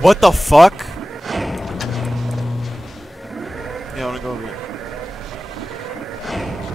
What the fuck? Yeah, I wanna go over here.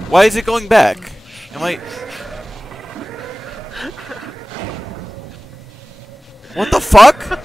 Why is it going back? Am I... What the fuck?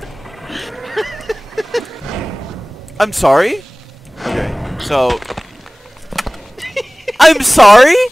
I'm sorry? Okay, so... I'm sorry?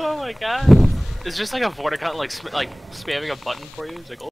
Oh my god. It's just like a Vortigaunt like sp like spamming a button for you. It's like, oh.